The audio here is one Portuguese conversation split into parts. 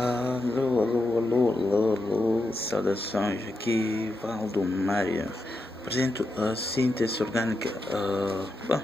Alô, alô, alô, alô, alô, saudações, aqui Valdo Maria. Apresento a síntese orgânica. Uh, bom,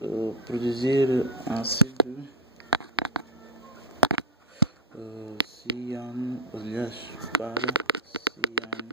uh, produzir ácido uh, ciano, aliás, para ciano,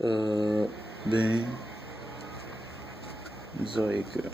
uh, bem zoica.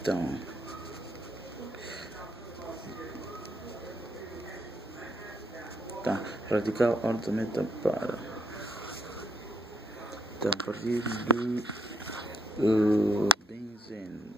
Então, tá, radical ortometa para. Então, a partir do uh, benzene.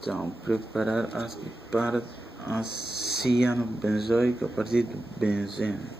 Então, preparar ácido para a cianobenzoico a partir do benzeno.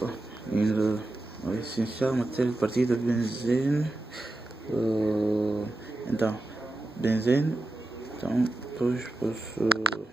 Bom, indo ao essencial, matéria partida, benzeno. Uh, então, benzeno. Então, depois posso.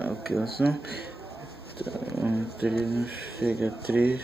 A oxidação. Então, teremos, chega a 3.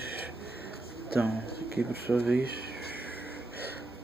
Então, aqui por sua vez.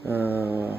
Uh,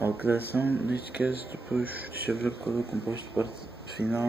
a oxidação, neste caso, depois, deixa eu ver qual é o composto parte final.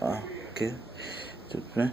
Ah, ok. Tudo bem.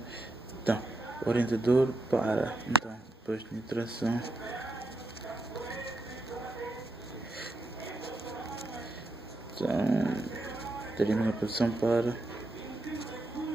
Então, orientador para. Então, depois de nitração. Então, teremos a posição para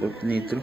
o nitro.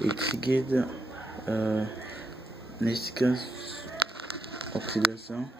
E de seguida, uh, neste caso, oxidação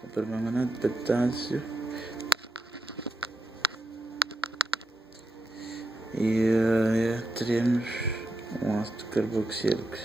com permanganato de potássio e uh, teremos um ácido carboxílico.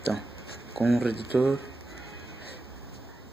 Então, com um redutor,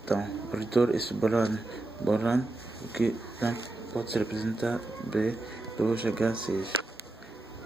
então, o redutor esse borano, borano que então, pode se representar B2H6.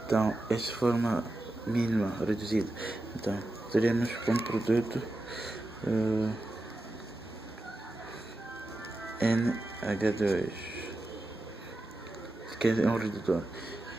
Então, essa forma mínima reduzida. Então, teremos como produto uh, NH2 que é um redutor.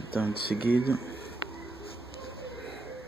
Então, de seguida,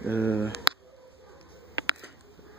uh,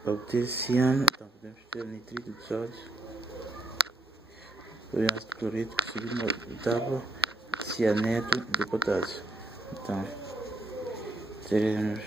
para obter ciano, então podemos ter nitrito de sódio, o ácido clorídrico, seguindo a etapa cianeto de potássio. Então, teremos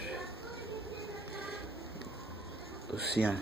o ciano.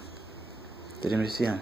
Teremos ciano.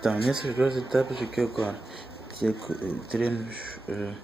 Então, nessas duas etapas, que ocorre? Teremos uh,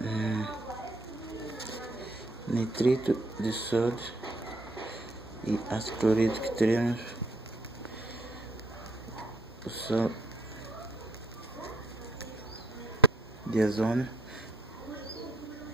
hum, nitrito de sódio e ácido clorídrico que teremos o sal de ozônio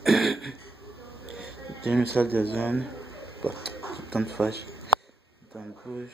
teremos sal de ozônio tanto faz. Então depois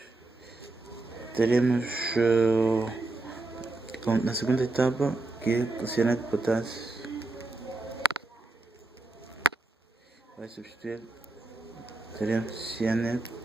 teremos uh, na segunda etapa que é o cianeto de potássio vai substituir. Teremos cianeto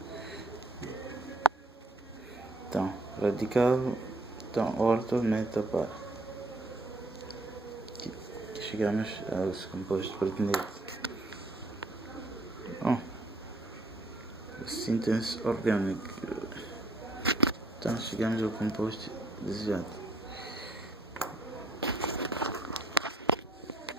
radical então orto metapar aqui chegamos aos compostos pertinentes bom síntese orgânica então chegamos ao composto desejado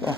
bom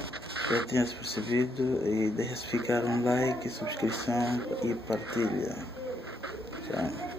já tenhas percebido e deixa ficar um like, subscrição e partilha. Tchau.